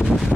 you.